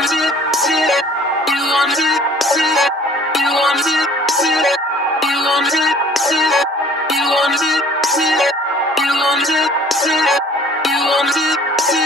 want it, see it. You want it, see it. You want it, see it. You want it, see it. You want it, see it. You want it, see it. You want it, see it.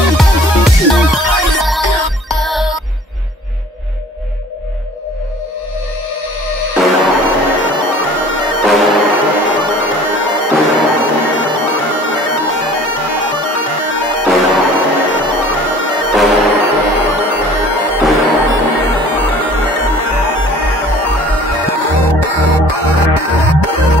I'm gonna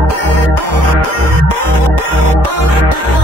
go to bed.